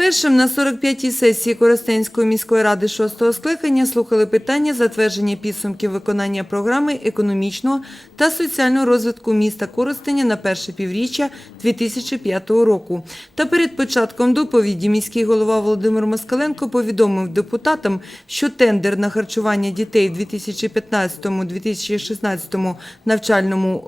Першим на 45-й сесії Коростенської міської ради 6-го скликання слухали питання затвердження підсумків виконання програми економічного та соціального розвитку міста Коростеня на перше півріччя 2005 року. Та перед початком доповіді міський голова Володимир Москаленко повідомив депутатам, що тендер на харчування дітей в 2015-2016 навчальному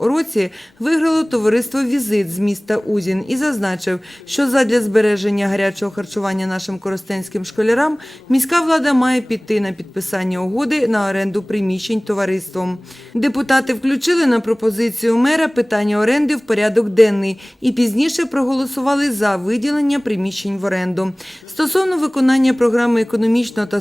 році виграло товариство «Візит» з міста Узін і зазначив, що задля збереження гарячого харчування нашим коростенським школярам міська влада має піти на підписання угоди на оренду приміщень товариством. Депутати включили на пропозицію мера питання оренди в порядок денний і пізніше проголосували за виділення приміщень в оренду. Стосовно виконання програми економічного та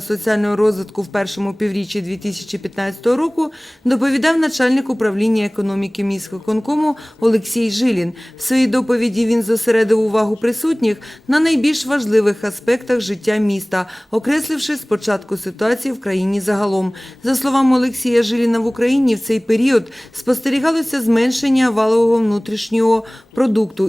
соціального розвитку в першому півріччі 2015 року доповідав начальник управління економіки міськвиконкому Олексій Жилін. В своїй доповіді він зосередив увагу присутніх на найбільш важливих аспектах життя міста, окресливши спочатку ситуацію в країні загалом. За словами Олексія Жиліна, в Україні в цей період спостерігалося зменшення валового внутрішнього продукту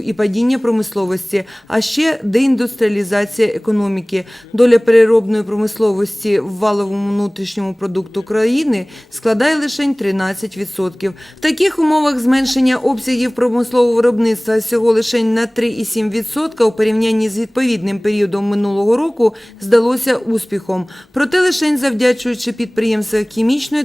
і падіння промисловості, а ще деіндустріалізація економіки. Доля переробної промисловості в валовому внутрішньому продукту країни складає лише 13%. В таких умовах зменшення обсягів промислового виробництва всього лише на 3,7% у порівнянні з відповідним періодом минулого року здалося успіхом. Проте лише завдячуючи підприємствам хімічної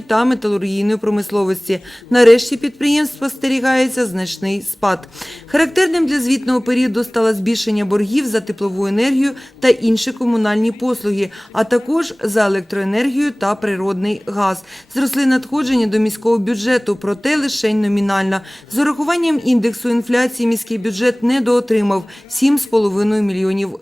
та металургійної промисловості. Нарешті підприємств спостерігається значний спад. Характерним для звітного періоду стало збільшення боргів за теплову енергію та інші комунальні послуги, а також за електроенергію та природний газ. Зросли надходження до міського бюджету, проте лише номінально. З урахуванням індексу інфляції міський бюджет недоотримав 7,5 мільйонів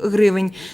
гривень.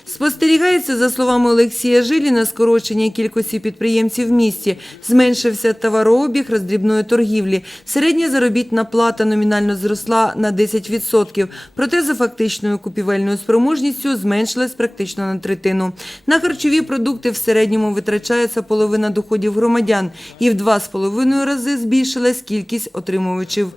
Спостерігається, за словами Олексія Жиліна, скорочення кількості підприємців в місті. Зменшився товарообіг роздрібної торгівлі. Середня заробітна плата номінально зросла на 10%, проте за фактичною купівельною спроможністю зменшилась практично на третину. На харчові продукти в середньому витрачається половина доходів громадян і в два з половиною рази збільшилась кількість отримувачів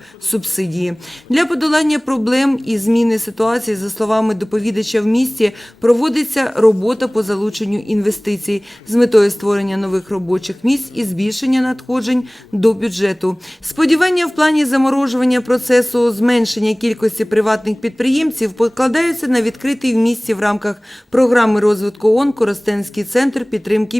субсидії. Для подолання проблем і зміни ситуації, за словами доповідача в місті, проводиться робота по залученню інвестицій з метою створення нових робочих місць і збільшення надходжень до бюджету. Сподівання в плані заморожування процесу зменшення кількості приватних підприємців покладаються на відкритий в місті в рамках програми розвитку ООН Коростенський центр підтримки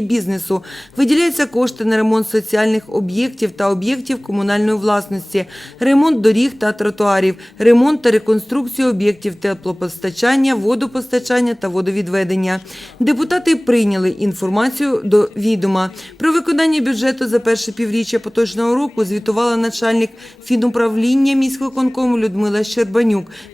бізнесу. Виділяються кошти на ремонт соціальних об'єктів та об'єктів комунальної власності, ремонт доріг та тротуарів, ремонт та реконструкцію об'єктів теплопостачання, водопостачання та водовідведення. Депутати прийняли інформацію до відома. Про виконання бюджету за перше півріччя поточного року звітувала начальник фінуправління міськвиконкому Людмила Щербанюк.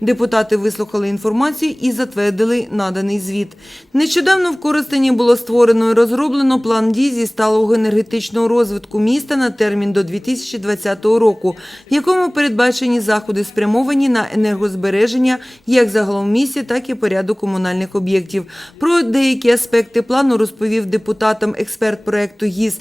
Депутати вислухали інформацію і затвердили наданий звіт. Нещодавно в Коростені було створено і розроблено план дій зі сталого енергетичного розвитку міста на термін до 2020 року, в якому передбачені заходи спрямовані на енергозбереження як загалом в місті, так і порядок комунальних об'єктів. Про деякі аспекти плану розповів депутатам експерт проекту ГІС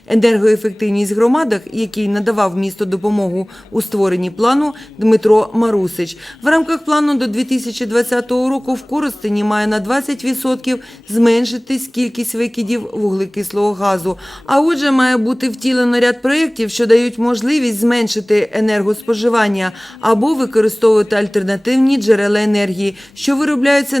«Енергоефективність в громадах», який надавав місту допомогу у створенні плану Дмитро Марусич. В рамках плану до 2020 року в Коростені має на 20% зменшитись кількість викидів вуглекислого газу. А отже, має бути втілено ряд проєктів, що дають можливість зменшити енергоспоживання або використовувати альтернативні джерела енергії, що виробляються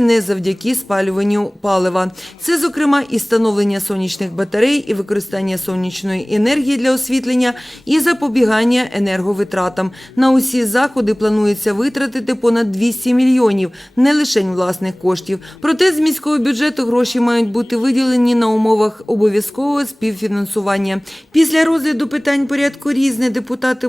не завдяки спалюванню палива. Це, зокрема, і встановлення сонячних батарей, і використання сонячної енергії для освітлення, і запобігання енерговитратам. На усі заходи планується витратити понад 200 мільйонів, не лише власних коштів. Проте з міського бюджету гроші мають бути виділені на умовах обов'язкового співфінансування. Після розгляду питань порядку різне депутати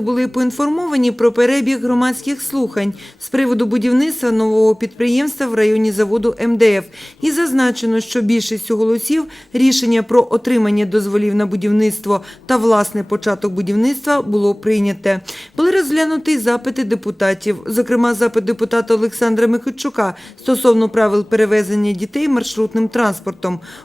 були поінформовані про перебіг громадських слухань з приводу будівництва нового підприємства в районі заводу МДФ. І зазначено, що більшістю голосів рішення про отримання дозволів на будівництво та власне початок будівництва було прийняте. Були розглянуті запити депутатів, зокрема запит депутата Олександра Микитчука стосовно правил перевезення дітей маршрутним транспортом.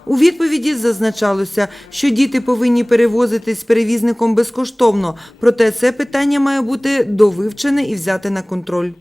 У відповіді зазначалося, що діти повинні перевозитись перевізником безкоштовно, проте це питання має бути довивчене і взяте на контроль.